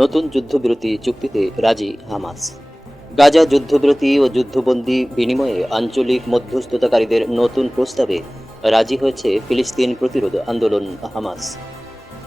নতুন যুদ্ধবিরতি চুক্তিতে রাজি হামাস। গাজা যুদ্ধবিরতি ও যুদ্ধবন্দী বিনিময়ে আঞ্চলিক মধ্যস্থতাকারীদের নতুন প্রস্তাবে রাজি হয়েছে ফিলিস্তিন প্রতিরোধ আন্দোলন হামাস।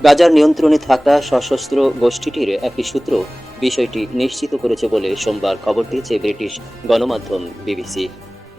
গাজার নিয়ন্ত্রণে থাকা সশস্ত্র গোষ্ঠীটির একটি সূত্র বিষয়টি নিশ্চিত করেছে বলে সোমবার খবর দিয়েছে ব্রিটিশ গণমাধ্যম বিবিসি।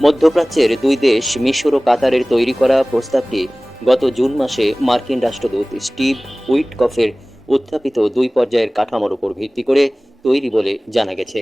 মধ্যপ্রাচ্যের দুই দেশ, মিশর ও কাতারের তৈরি করা প্রস্তাবটি গত জুন মাসে মার্কিন রাষ্ট্রদূত স্টিভ উইটকফের উত্থাপিত দুই পর্যায়ের কাঠামোর উপর ভিত্তি করে তৈরি বলে জানা গেছে।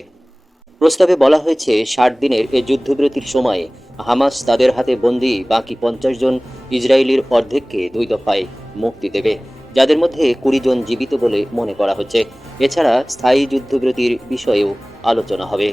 প্রস্তাবে বলা হয়েছে, ষাট দিনের এ যুদ্ধবিরতির সময় হামাস তাদের হাতে বন্দি বাকি পঞ্চাশ জন ইসরায়েলির অর্ধেককে দুই দফায় মুক্তি দেবে, যাদের মধ্যে কুড়ি জন জীবিত বলে মনে করা হচ্ছে। এছাড়া স্থায়ী যুদ্ধবিরতির বিষয়েও আলোচনা হবে।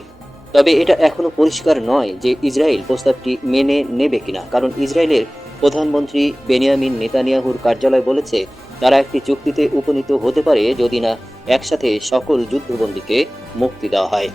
তবে এটা এখনও পরিষ্কার নয় যে ইসরায়েল প্রস্তাবটি মেনে নেবে কিনা, কারণ ইসরায়েলের প্রধানমন্ত্রী বেনিয়ামিন নেতানিয়াহুর কার্যালয় বলেছে তারা একটি চুক্তিতে উপনীত হতে পারে যদি না একসাথে সকল যুদ্ধবন্দীকে মুক্তি দেওয়া হয়।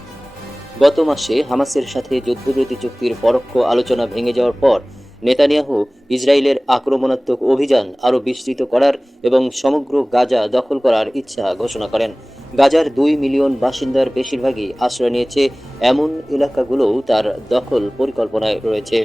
গত মাসে হামাসের সাথে যুদ্ধবিরতি চুক্তির পরোক্ষ আলোচনা ভেঙে যাওয়ার পর নেতানিয়াহু ইসরায়েলের আক্রমণাত্মক অভিযান আরও বিস্তৃত করার এবং সমগ্র গাজা দখল করার ইচ্ছা ঘোষণা করেন। গাজার দুই মিলিয়ন বাসিন্দার বেশিরভাগই আশ্রয় নিয়েছে এমন এলাকাগুলোও তার দখল পরিকল্পনায় রয়েছে।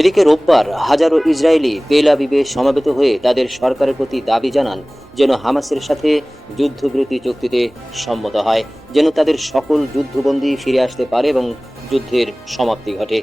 এদিকে রোববার হাজারো ইসরায়েলি তেল আবিবে সমাবেত হয়ে তাদের সরকারের প্রতি দাবি জানান যেন হামাসের সাথে যুদ্ধবিরতি চুক্তিতে সম্মত হয়, যেন তাদের সকল যুদ্ধবন্দী ফিরে আসতে পারে এবং যুদ্ধের সমাপ্তি ঘটে।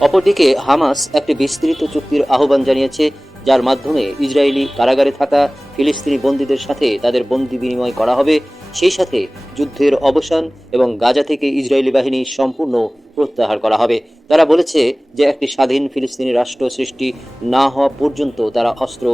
অপরদিকে হামাস একটি বিস্তৃত চুক্তির আহ্বান জানিয়েছে যার মাধ্যমে ইসরায়েলি কারাগারে থাকা ফিলিস্তিনি বন্দীদের সাথে তাদের বন্দি বিনিময় করা হবে, সেই সাথে যুদ্ধের অবসান এবং গাজা থেকে ইসরায়েলি বাহিনী সম্পূর্ণ প্রত্যাহার করা হবে। তারা বলেছে যে একটি স্বাধীন ফিলিস্তিনি রাষ্ট্র সৃষ্টি না হওয়া পর্যন্ত তারা অস্ত্র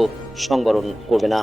সংবরণ করবে না।